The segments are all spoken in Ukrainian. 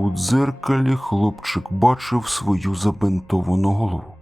У дзеркалі хлопчик бачив свою забинтовану голову.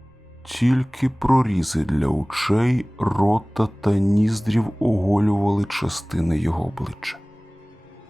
Тільки прорізи для очей, рота та ніздрів оголювали частини його обличчя.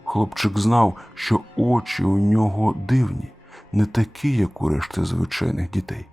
Хлопчик знав, що очі у нього дивні, не такі, як у решти звичайних дітей.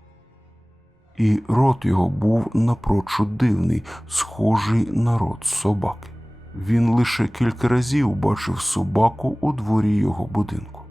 І рот його був напрочуд дивний, схожий на рот собаки. Він лише кілька разів бачив собаку у дворі його будинку.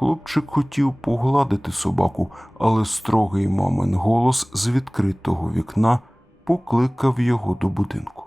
Хлопчик хотів погладити собаку, але строгий мамин голос з відкритого вікна покликав його до будинку.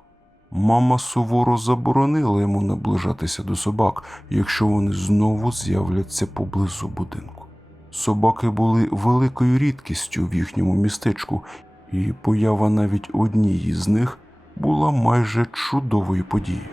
Мама суворо заборонила йому наближатися до собак, якщо вони знову з'являться поблизу будинку. Собаки були великою рідкістю в їхньому містечку, і поява навіть однієї з них була майже чудовою подією.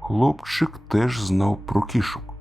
Хлопчик теж знав про кішок.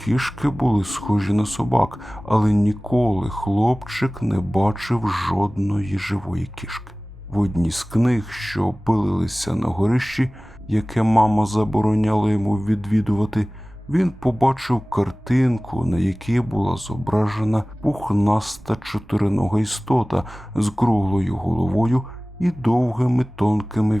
Кішки були схожі на собак, але ніколи хлопчик не бачив жодної живої кішки. В одній з книг, що пилилися на горищі, яке мама забороняла йому відвідувати, він побачив картинку, на якій була зображена пухнаста чотиринога істота з круглою головою і довгими тонкими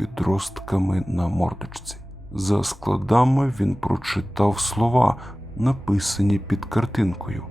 відростками на мордочці. За складами він прочитав слова, написані під картинкою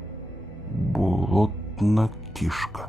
Болотна кішка.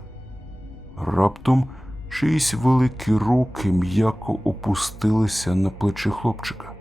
Раптом чиїсь великі руки м'яко опустилися на плечі хлопчика.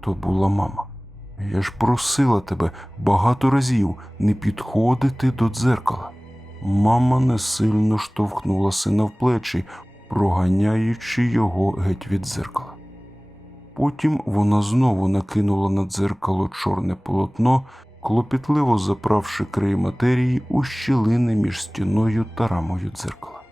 То була мама. Я ж просила тебе багато разів не підходити до дзеркала. Мама несильно штовхнула сина в плечі, проганяючи його геть від дзеркала. Потім вона знову накинула на дзеркало чорне полотно, клопітливо заправши край матерії у щілини між стіною та рамою дзеркала.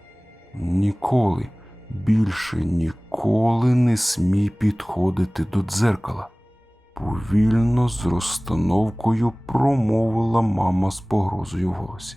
Ніколи, більше ніколи не смій підходити до дзеркала. Повільно з розстановкою промовила мама з погрозою в голосі.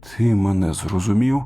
Ти мене зрозумів?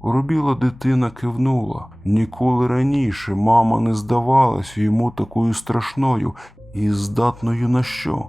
Оробіла дитина кивнула. Ніколи раніше мама не здавалась йому такою страшною і здатною на що.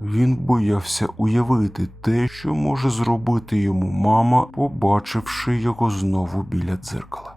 Він боявся уявити те, що може зробити йому мама, побачивши його знову біля дзеркала.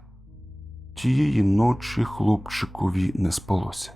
Тієї ночі хлопчикові не спалося.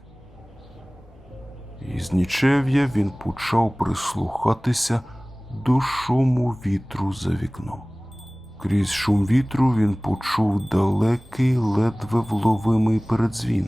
Із нічев'я він почав прислухатися до шуму вітру за вікном. Крізь шум вітру він почув далекий, ледве вловимий передзвін.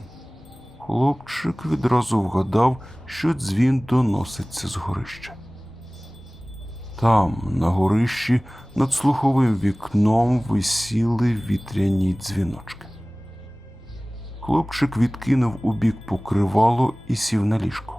Хлопчик відразу вгадав, що дзвін доноситься з горища. Там, на горищі, над слуховим вікном висіли вітряні дзвіночки. Хлопчик відкинув у бік покривало і сів на ліжко.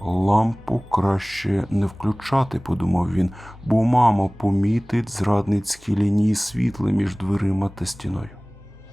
Лампу краще не включати, подумав він, бо мама помітить зрадницькі лінії світла між дверима та стіною.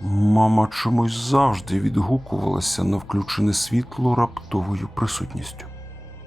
Мама чомусь завжди відгукувалася на включене світло раптовою присутністю.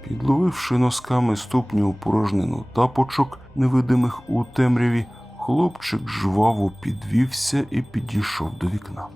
Підловивши носками ступню у порожнину тапочок, невидимих у темряві, хлопчик жваво підвівся і підійшов до вікна.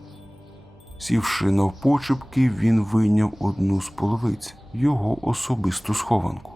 Сівши навпочепки, він вийняв одну з половиць, його особисту схованку,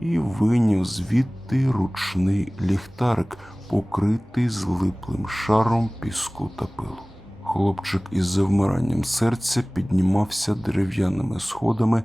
і вийняв звідти ручний ліхтарик, покритий злиплим шаром піску та пилу. Хлопчик із завмиранням серця піднімався дерев'яними сходами,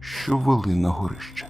що вели на горище.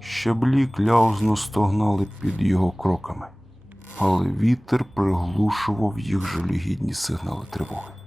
Щаблі кляузно стогнали під його кроками, але вітер приглушував їх жалюгідні сигнали тривоги.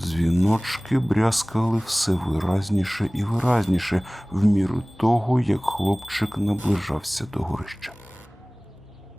Дзвіночки брязкали все виразніше і виразніше в міру того, як хлопчик наближався до горища.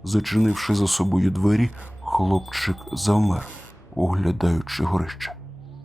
Зачинивши за собою двері, хлопчик завмер, оглядаючи горище.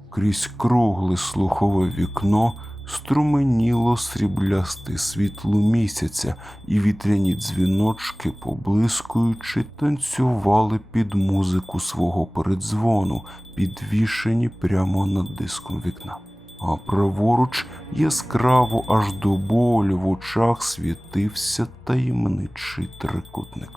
Крізь кругле слухове вікно струменіло сріблясте світло місяця, і вітряні дзвіночки, поблискуючи, танцювали під музику свого передзвону, підвішені прямо над диском вікна. А праворуч яскраво аж до болю в очах світився таємничий трикутник.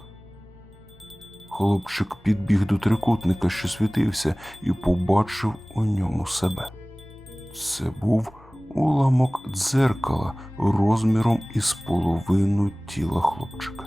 Хлопчик підбіг до трикутника, що світився, і побачив у ньому себе. Це був уламок дзеркала розміром із половину тіла хлопчика.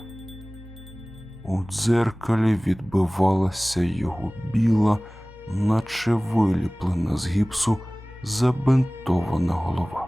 У дзеркалі відбивалася його біла, наче виліплена з гіпсу, забинтована голова.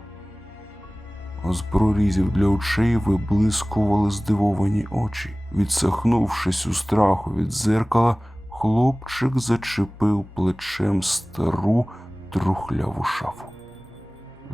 З прорізів для очей виблискували здивовані очі. Відсахнувшись у страху від дзеркала, хлопчик зачепив плечем стару трухляву шафу.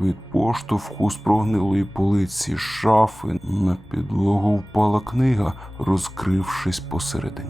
Від поштовху з прогнилої полиці шафи на підлогу впала книга, розкрившись посередині.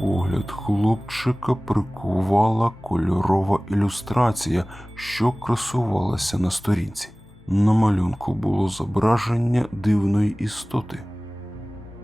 Погляд хлопчика прикувала кольорова ілюстрація, що красувалася на сторінці. На малюнку було зображення дивної істоти.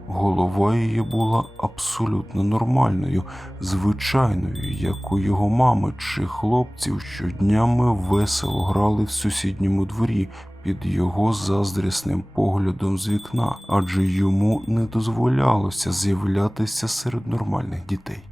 Голова її була абсолютно нормальною, звичайною, як у його мами чи хлопців, що днями весело грали в сусідньому дворі під його заздрісним поглядом з вікна, адже йому не дозволялося з'являтися серед нормальних дітей.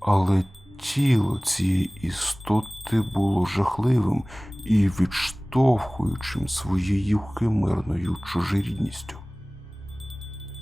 Але тіло цієї істоти було жахливим і відштовхуючим своєю химерною чужорідністю.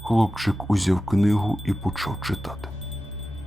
Хлопчик узяв книгу і почав читати.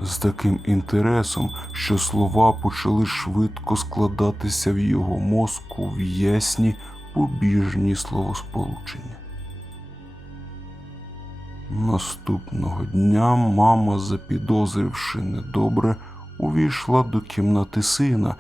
З таким інтересом, що слова почали швидко складатися в його мозку в ясні побіжні словосполучення. Наступного дня мама, запідозривши недобре, увійшла до кімнати сина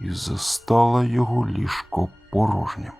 і застала його ліжко порожнім.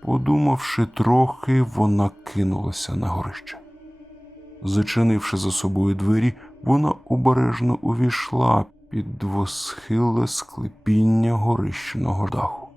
Подумавши трохи, вона кинулася на горище. Зачинивши за собою двері, вона обережно увійшла під двосхиле склепіння горищеного даху.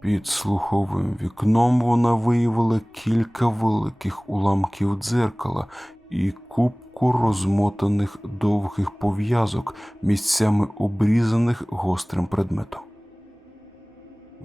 Під слуховим вікном вона виявила кілька великих уламків дзеркала і купку розмотаних довгих пов'язок, місцями обрізаних гострим предметом.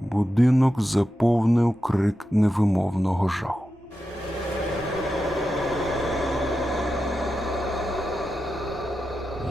Будинок заповнив крик невимовного жаху.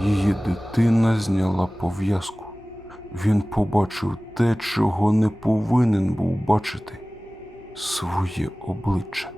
Її дитина зняла пов'язку. Він побачив те, чого не повинен був бачити своє обличчя.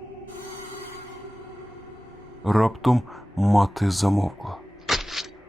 Раптом мати замовкла.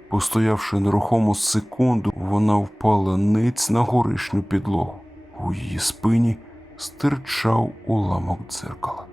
Постоявши нерухомо секунду, вона впала ниць на горишню підлогу. У її спині стирчав уламок дзеркала.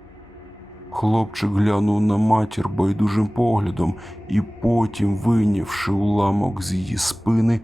Хлопчик глянув на матір байдужим поглядом і потім, вийнявши уламок з її спини,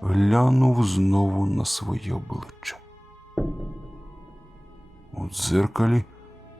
глянув знову на своє обличчя. У дзеркалі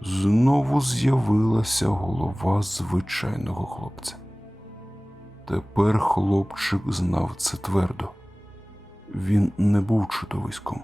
знову з'явилася голова звичайного хлопця. Тепер хлопчик знав це твердо. Він не був чудовиськом.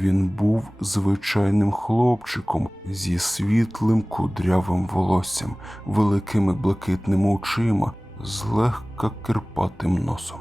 Він був звичайним хлопчиком зі світлим кудрявим волоссям, великими блакитними очима, злегка кирпатим носом.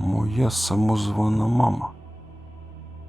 Моя самозвана мама.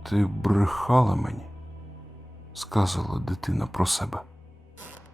Ти брехала мені, сказала дитина про себе.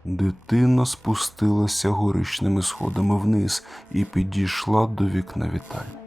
Дитина спустилася горичними сходами вниз і підійшла до вікна вітальні.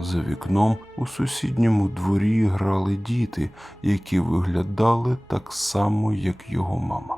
За вікном у сусідньому дворі грали діти, які виглядали так само, як його мама.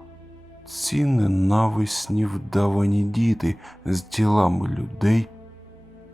Ці ненависні вдавані діти з тілами людей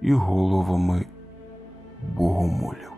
і головами богомолів.